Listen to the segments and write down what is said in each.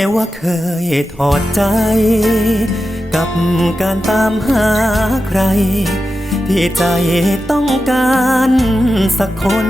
ได้ว่าเคยถอดใจ กับการตามหาใคร ที่ใจต้องการสักคน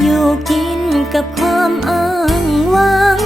อยู่กินกับความอ้างว้าง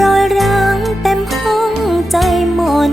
รอยร้างเต็มห้องใจหมน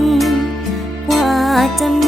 กว่าจะมี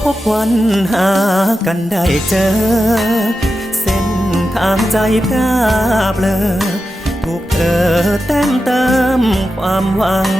พบวันหากันได้เจอ เส้นทางใจพร่าเลอถูกเธอแต้มเติมความหวัง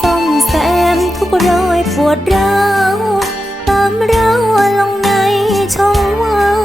ซ่อมแซมทุกรอยปวดร้าวตามเราลงในช่องว่าง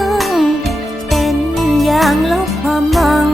เป็นอย่างลบความหวัง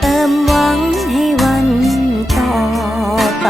เติมหวังให้วันต่อไป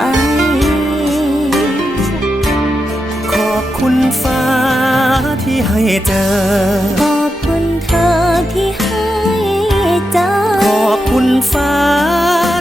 ให้เจอ ขอบคุณเธอที่ให้ใจขอบคุณฟ้า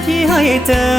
ที่ให้เจอ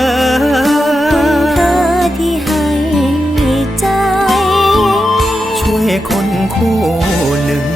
เธอที่ให้ใจ ช่วยคนคู่หนึ่ง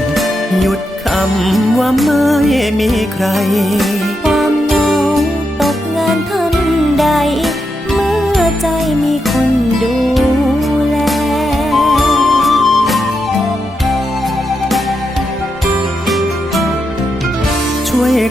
หยุดคำว่าไม่มีใคร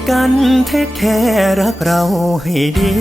กันเทคแค่รักเราให้ดี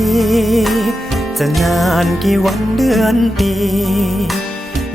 จะนานกี่วันเดือนปี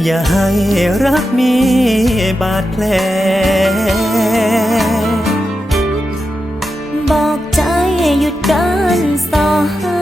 อย่าให้รักมีบาดแผลบอกใจหยุดการสอหา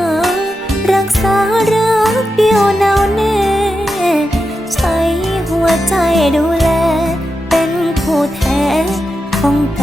รักษารักเดียวแนวแน่ ใช้หัวใจดูแล เป็นคู่แท้ของกัน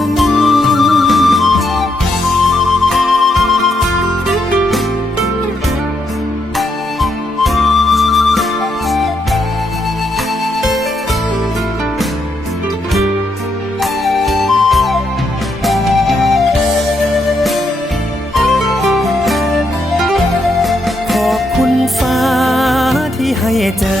ให้เจอ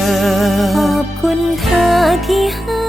ขอบคุณเธอที่ให้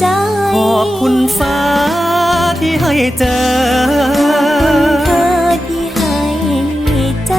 ใจ ขอบคุณฟ้าที่ให้เจอเธอที่ให้ใจ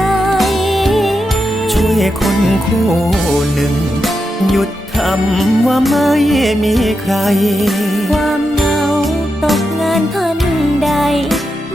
ช่วยคนคู่หนึ่ง หยุดคำว่าไม่มีใคร ความเหงาตกงานทันใด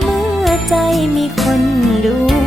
เมื่อใจมีคนดูแล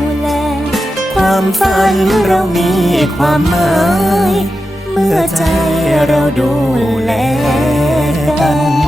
ความฝันเรามีความหมาย เมื่อใจเราดูแลกัน